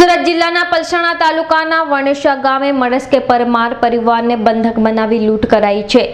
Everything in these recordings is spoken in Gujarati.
સુરત જિલ્લાના પલસાણા તાલુકાના વણેશા ગામે મળસ્કે પરમાર પરિવારને બંધક બનાવી લૂંટ કરાઈ છે.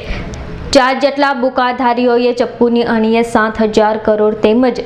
ચાર જેટલા બુકાધારીઓએ ચપ્પુની અણીએ સાત હજાર કરોડ તેમજ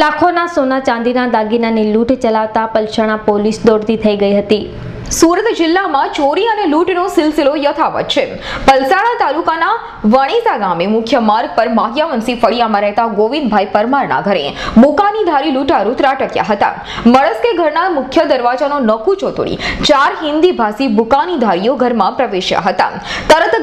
લાખોના સોના ચાંદીના દાગીનાની લૂંટ ચલાવતા પલસાણા પોલીસ દોડતી થઈ ગઈ હતી. સુરત જિલ્લામાં ચોરી અને લૂંટનો સિલસિલો યથાવત છે. પલસાણા તાલુકાના વણીસા ગામે મુખ્ય માર્ગ પર માહ્યાવંશી ફળિયામાં રહેતા ગોવિંદભાઈ પરમારના ઘરે મુકાની ધારી લૂંટારૂ ત્રાટક્યા હતા. મળસ્કે ઘરના મુખ્ય દરવાજાનો નકુચો તોડી ચાર હિન્દી ભાષી બુકાની ધારીઓ ઘરમાં પ્રવેશ્યા હતા. તરત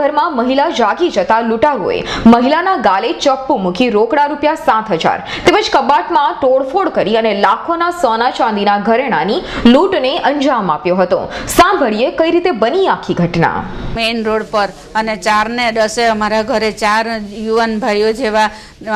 ઘરમાં મહિલા જાગી જતા લૂંટારૂએ મહિલાના ગાલે ચપ્પુ મૂકી રોકડા રૂપિયા સાત હજાર તેમજ કબાટમાં તોડફોડ કરી અને લાખોના સોના ચાંદીના ઘરેણાની લૂંટને અંજામ આપ્યો હતો. સાંભળીએ કઈ રીતે બની આખી ઘટના. મેઇન રોડ પર અને ચારને દસે અમારા ઘરે ચાર યુવાન ભાઈઓ જેવા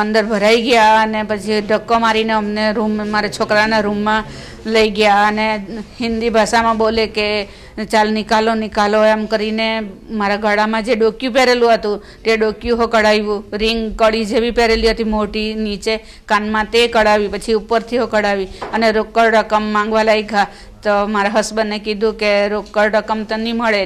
અંદર ભરાઈ ગયા અને પછી ધક્કો મારીને અમને રૂમ, મારા છોકરાના રૂમમાં લઈ ગયા અને હિન્દી ભાષામાં બોલે કે ચાલ નિકાલો નિકાલો એમ કરીને મારા ગળામાં જે ડોક્યું પહેરેલું હતું, તે ડોક્યું હો કઢાવ્યું. રિંગ કડી જેવી પહેરેલી હતી, મોટી, નીચે, કાનમાં તે કઢાવી, પછી ઉપરથી હો કઢાવી. અને રોકડ રકમ માંગવા લાગ્યા. તો મારા હસબન્ડને કીધું કે રોકડ રકમ તો નહીં મળે.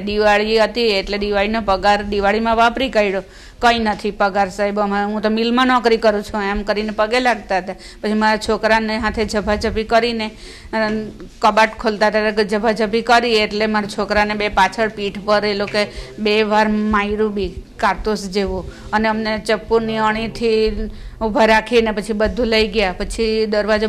દિવાળી હતી એટલે દિવાળીનો પગાર દિવાળીમાં વાપરી કાઢ્યો. કંઈ નથી પગાર, સાહેબ. અમારે હું તો મિલમાં નોકરી કરું છું. એમ કરીને પગે લાગતા હતા. પછી મારા છોકરાને હાથે ઝપાઝપી કરીને કબાટ ખોલતા ત્યારે ઝપાઝપી કરી એટલે મારા છોકરાને બે પાછળ પીઠ પર એ લોકોએ બે વાર માર્યું બી કારતોસ જેવું. અને અમને ચપ્પુની અણીથી ઊભા રાખીને પછી બધું લઈ ગયા. પછી દરવાજો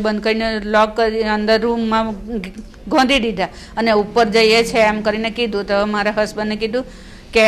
બંધ કરીને લોક કરી અંદર રૂમમાં ગોંધી દીધા. અને ઉપર જઈએ છે એમ કરીને કીધું. તો મારા હસબન્ડને કીધું કે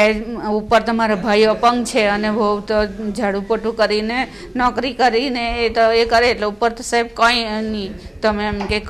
ઉપર તો મારા ભાઈ અપંગ છે અને બહુ તો ઝાડુપોટું કરીને નોકરી કરીને એ તો એ કરે, એટલે ઉપર તો સાહેબ કંઈ નહીં. તમે એમ કે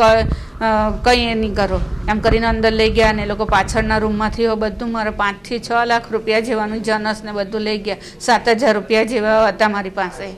કંઈ એ નહીં કરો. એમ કરીને અંદર લઈ ગયા અને એ લોકો પાછળના રૂમમાંથી બધું મારા પાંચથી છ લાખ રૂપિયા જેવાનું જનસ ને બધું લઈ ગયા. સાત હજાર રૂપિયા જેવા હતા મારી પાસે.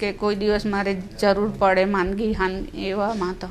કે કોઈ દિવસ મારે જરૂર પડે, માંદગી હાન એવામાં તો.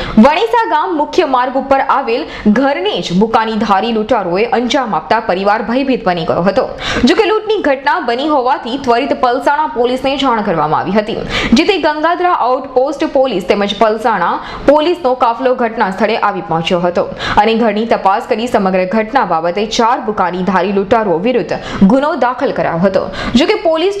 વણીસા ગામ મુખ્ય માર્ગ ઉપર આવેલ ઘરને જ બુકાની ધારી લૂંટારોએ અંજામ આપતા પરિવાર ભયભીત બની ગયો હતો. જો કે લૂંટની ઘટના બની હોવાથી ત્વરિત પલસાણા પોલીસને જાણ કરવામાં આવી હતી. જેથી ગંગાધરા આઉટપોસ્ટ પોલીસ તેમજ પલસાણા પોલીસનો કાફલો ઘટના સ્થળે આવી પહોંચ્યો હતો અને ઘરની તપાસ કરી સમગ્ર ઘટના બાબતે ચાર બુકાની ધારી લૂંટારો વિરુદ્ધ ગુનો દાખલ કરાયો હતો. જો કે પોલીસ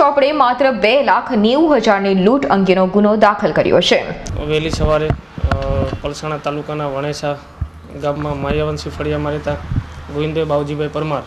ચોપડે માત્ર બે લાખ નેવું હજારની લૂંટ અંગેનો ગુનો દાખલ કર્યો છે. વહેલી સવારે પલસાણા તાલુકાના વણેસા ગામમાં માયાવંશી ફળિયામાં રહેતા ગોવિંદભાઈ બાવજીભાઈ પરમાર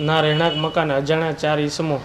ના રહેણાંક મકાને અજાણ્યા ચાર ઈસમો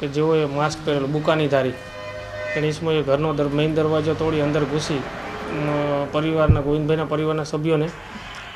કે જેઓએ માસ્ક પહેરેલું, બુકાની ધારી. એ ઈસમોએ ઘરનો દર, મેઇન દરવાજો તોડી અંદર ઘૂસી પરિવારના, ગોવિંદભાઈના પરિવારના સભ્યોને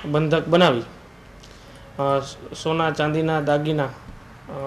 બંધક બનાવી. સોના, ચાંદીના, દાગીના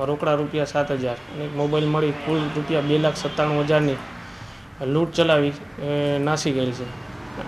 રોકડા રૂપિયા સાત હજાર અને મોબાઈલ મળી કુલ રૂપિયા બે લાખ સત્તાણું હજારની લૂંટ ચલાવી નાસી ગયેલ છે.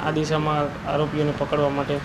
આ દિશામાં આરોપીઓને પકડવા માટે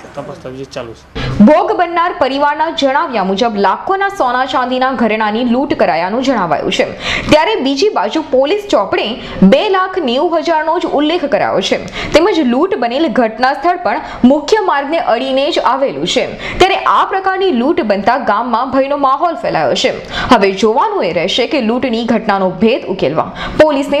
તપાસ તજવીજ ચાલુ છે. ભોગ બનનાર પરિવારના જણાવ્યા મુજબ લાખોના સોના ચાંદીના ઘરેણાની લૂંટ કરાયાનું જણાવાયું છે. ત્યારે બીજી બાજુ પોલીસ ચોપડે બે લાખ નેવું હજારનો જ ઉલ્લેખ કરાયો છે. તેમજ લૂંટ બનેલ ઘટના સ્થળ પણ મુખ્ય માર્ગને અડીને જ આવેલું છે. ત્યારે આ પ્રકારની લૂંટ બનતા ગામમાં ભયનો માહોલ ફેલાયો છે. હવે જોવાનું એ રહેશે કે લૂંટની ઘટનાનો ભેદ ઉકેલવા પોલીસને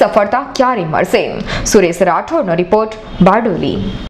સફળતા ક્યારે મળશે. સુરેશ રાઠોડનો રિપોર્ટ બારડોલી.